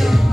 you.